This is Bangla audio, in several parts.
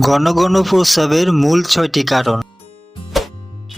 ঘন ঘন প্রস্রাবের মূল ছয়টি কারণ।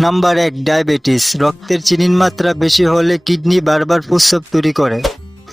নাম্বার এক, ডায়াবেটিস, রক্তের চিনির মাত্রা বেশি হলে কিডনি বারবার প্রস্রাব তৈরি করে।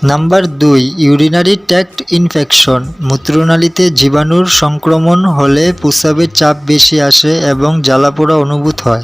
নাম্বার দুই, ইউরিনারি ট্যাক্ট ইনফেকশন, মূত্রনালীতে জীবাণুর সংক্রমণ হলে প্রস্রাবের চাপ বেশি আসে এবং জ্বালাপোড়া অনুভূত হয়।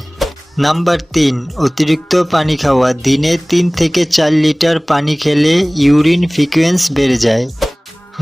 নাম্বার তিন, অতিরিক্ত পানি খাওয়া, দিনে তিন থেকে চার লিটার পানি খেলে ইউরিন ফ্রিকুয়েন্স বেড়ে যায়।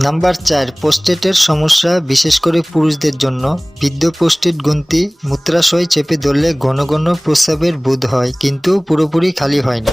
নাম্বার চার, পোস্টেটের সমস্যা, বিশেষ করে পুরুষদের জন্য। বৃদ্ধ পোস্টেট গ্রন্থি মূত্রাশয় চেপে ধরলে ঘন ঘন প্রস্রাবের বোধ হয়, কিন্তু পুরোপুরি খালি হয় না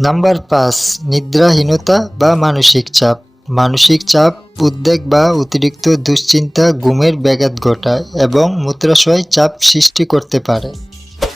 নাম্বার পাঁচ, নিদ্রাহীনতা বা মানসিক চাপ। মানসিক চাপ, উদ্বেগ বা অতিরিক্ত দুশ্চিন্তা ঘুমের ব্যাঘাত ঘটায় এবং মূত্রাশয় চাপ সৃষ্টি করতে পারে।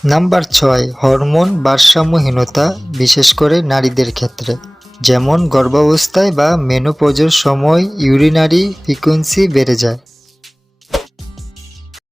নাম্বার ছয়, হরমোন ভারসাম্যহীনতা, বিশেষ করে নারীদের ক্ষেত্রে। যেমন গর্ভাবস্থায় বা মেনোপজের সময় ইউরিনারি ফ্রিকোয়েন্সি বেড়ে যায়।